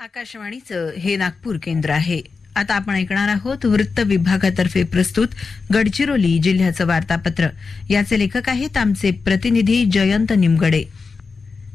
आकाशवाणीचं हे नागपूर केंद्र आहे. आता आपण ऐकणार आहोत वृत्त विभागातर्फे प्रस्तुत गडचिरोली जिल्ह्याचं वार्तापत्र. याचे लेखक आहेत आमचे प्रतिनिधी जयंत निमगडे.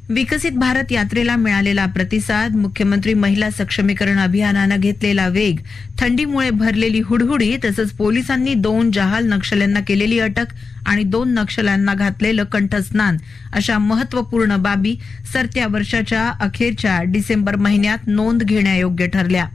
विकसित भारत यात्रेला मिळालेला प्रतिसाद मुख्यमंत्री महिला सक्षमीकरण अभियानानं घेतलेला वेग थंडीमुळे भरलेली हुडहुडी तसंच पोलिसांनी दोन जहाल नक्षल्यांना केलेली अटक आणि दोन नक्षल्यांना घातलेलं कंठस्नान अशा महत्त्वपूर्ण बाबी सरत्या वर्षाच्या अखेरच्या डिसेंबर महिन्यात नोंद घेण्यायोग्य ठरल्या.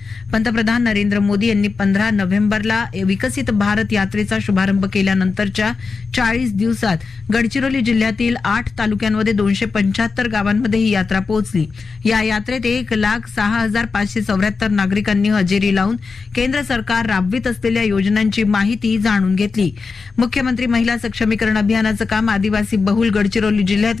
पंतप्रधान नरेंद्र मोदी यांनी पंधरा नोव्हेंबरला विकसित भारत यात्रेचा शुभारंभ केल्यानंतरच्या चाळीस दिवसात गडचिरोली जिल्ह्यातील आठ तालुक्यांमध्ये दोनशे पंच्याहत्तर गावांमध्ये ही यात्रा पोहोचली. या यात्रेत एक लाख सहा हजार पाचशे चौऱ्याहत्तर नागरिकांनी हजेरी लावून केंद्र सरकार राबवित असलेल्या योजनांची माहिती जाणून घेतली. मुख्यमंत्री महिला सक्षमीकरण अभियानाचं काम आदिवासी बहुल गडचिरोली जिल्ह्यात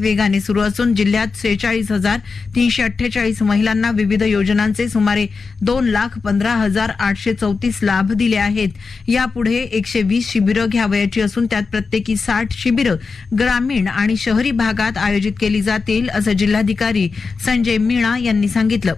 वेगाने सुरू असून जिल्ह्यात सेहेचाळीस हजार तीनशे अठ्ठेचाळीस महिलांना विविध योजनांचे सुमारे दोन लाख पंधरा हजार आठशे चौतीस लाभ दिले आहेत. यापुढे एकशे वीस शिबिरं घ्यावयाची असून त्यात प्रत्येकी साठ शिबिरं ग्रामीण आणि शहरी भागात आयोजित केली जातील असं जिल्हाधिकारी संजय मीणा यांनी सांगितलं.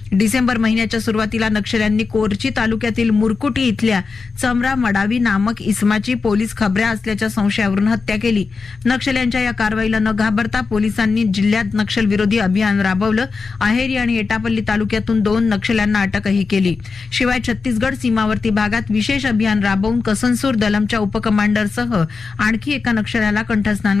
डिसेंबर महिन्याच्या सुरुवातीला नक्षल्यांनी कोरची तालुक्यातील मुरकुटी इथल्या चमरा मडावी नामक इसमाची पोलीस खबऱ्या असल्याच्या संशयावरून हत्या केली. नक्षल्यांच्या या कारवाईला न घाबरता पोलिसांनी जिल्ह्यात नक्षलविरोधी अभियान राबवलं. अहेरी आणि एटापल्ली तालुक्यातून दोन नक्षल्यांना अटकही केली. शिवाय छत्तीसगड सीमावर्ती भागात विशेष अभियान राबवून कसनसूर दलमच्या उपकमांडरसह आणखी एका नक्षल्याला कंठस्नान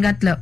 घातलं.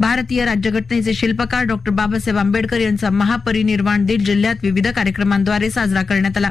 भारतीय राज्यघटनेचे शिल्पकार डॉक्टर बाबासाहेब आंबेडकर यांचा महापरिनिर्वाण दिन जिल्ह्यात विविध कार्यक्रमांद्वारे साजरा करण्यात आला.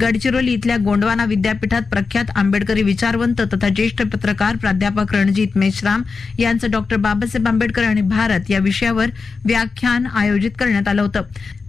गडचिरोली इथल्या गोंडवाना विद्यापीठात प्रख्यात आंबेडकरी विचारवंत तथा ज्येष्ठ पत्रकार प्राध्यापक रणजित मेश्राम यांचं डॉक्टर बाबासाहेब आंबेडकर आणि भारत या विषयावर व्याख्यान आयोजित करण्यात आलं होतं.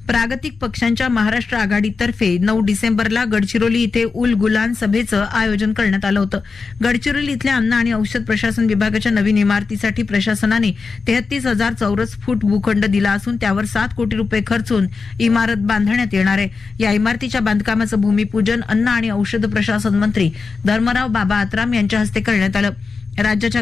प्रागतिक पक्षांच्या महाराष्ट्र आघाडीतर्फे नऊ डिसेंबरला गडचिरोली इथे उल गुलान सभेचं आयोजन करण्यात आलं होतं. गडचिरोली इथल्या अन्न आणि औषध प्रशासन विभागाच्या नवीन इमारतीसाठी प्रशासनाने तेहतीस हजार चौरस फूट भूखंड दिला असून त्यावर सात कोटी रुपये खर्चून इमारत बांधण्यात येणार आहे. या इमारतीच्या बांधकामाचं भूमिपूजन अन्न आणि औषध प्रशासन मंत्री धर्मराव बाबा आत्राम यांच्या हस्ते करण्यात आलं. राज्याच्या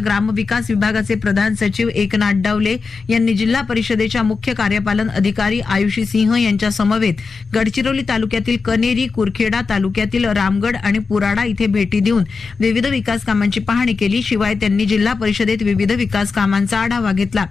ग्रामविकास विभागाचे प्रधान सचिव एकनाथ डवले यांनी जिल्हा परिषदेच्या मुख्य कार्यपालन अधिकारी आयुषी सिंह यांच्या समवेत गडचिरोली तालुक्यातील कनेरी कुरखेडा तालुक्यातील रामगड आणि पुराडा इथे भेटी देऊन विविध विकास कामांची पाहणी केली. शिवाय त्यांनी जिल्हा परिषदेत विविध विकास कामांचा आढावा घेतला.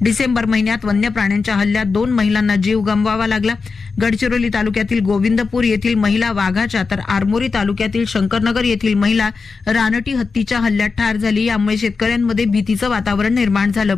डिसेंबर महिन्यात वन्य प्राण्यांच्या हल्ल्यात दोन महिलांना जीव गमवावा लागला. गडचिरोली तालुक्यातील गोविंदपूर येथील महिला वाघाच्या तर आरमोरी तालुक्यातील शंकरनगर येथील महिला रानटी हत्तीच्या हल्ल्यात ठार झाली. यामुळे शेतकऱ्यांमध्ये भीतीचं वातावरण निर्माण झालं.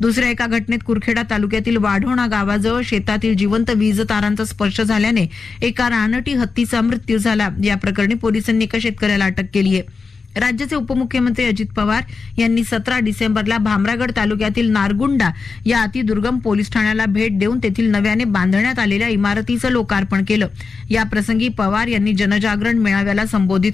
दुसऱ्या एका घटनेत कुरखेडा तालुक्यातील वाढोणा गावाजवळ शेतातील जिवंत वीज तारांचा स्पर्श झाल्याने एका रानटी हत्तीचा मृत्यू झाला. या प्रकरणी पोलिसांनी एका शेतकऱ्याला अटक केली आहे राज्याचे उपमुख्यमंत्री अजित पवार यांनी सतरा डिसेंबरला भामरागड तालुक्यातील नारगुंडा या अतिदुर्गम पोलीस ठाण्याला भेट देऊन तेथील नव्याने बांधण्यात आलेल्या इमारतीचं लोकार्पण केलं. या प्रसंगी पवार यांनी जनजागरण मेळाव्याला संबोधित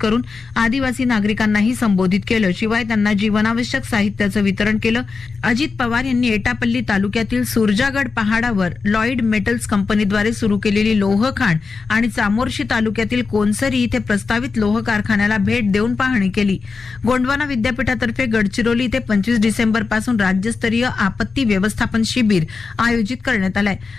करून आदिवासी नागरिकांनाही संबोधित केलं. शिवाय त्यांना जीवनावश्यक साहित्याचं वितरण केलं. अजित पवार यांनी एटापल्ली तालुक्यातील सुरजागड पहाडावर लॉईड मेटल्स कंपनीद्वारे सुरू केलेली लोहखाण आणि चामोर्शी तालुक्यातील कोनसरी इथे प्रस्तावित लोह कारखान्याला भेट देऊन पाहणी केली. गोंडवाना विद्यापीठातर्फे गडचिरोली इथे पंचवीस डिसेंबरपासून राज्यस्तरीय आपत्ती व्यवस्थापन शिबिर आयोजित करण्यात आलंय.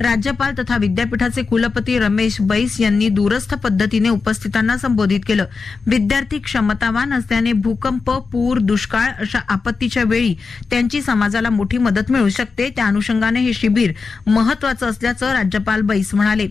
राज्यपाल तथा विद्यापीठाचे कुलपती रमेश बैस यांनी दूरस्थ पद्धतीने उपस्थितांना संबोधित केलं. विद्यार्थी क्षमतावान असल्याने भूकंप पूर दुष्काळ अशा आपत्तीच्या वेळी त्यांची समाजाला मोठी मदत मिळू शकते. त्या अनुषंगाने हे शिबिर महत्वाचं असल्याचं राज्यपाल बैस म्हणाले.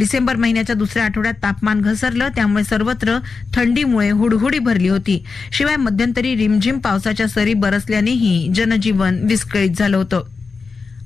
डिसेंबर महिन्याच्या दुसऱ्या आठवड्यात तापमान घसरलं त्यामुळे सर्वत्र थंडीमुळे हुडहुडी भरली होती. शिवाय मध्यंतरी रिमझिम पावसाच्या सरी बरसल्यानेही जनजीवन विस्कळीत झालं होतं.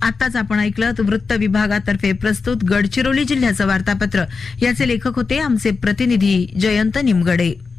आताच आपण ऐकलं वृत्त विभागातर्फे प्रस्तुत गडचिरोली जिल्ह्याचं वार्तापत्र. याचे लेखक होते आमचे प्रतिनिधी जयंत निमगडे.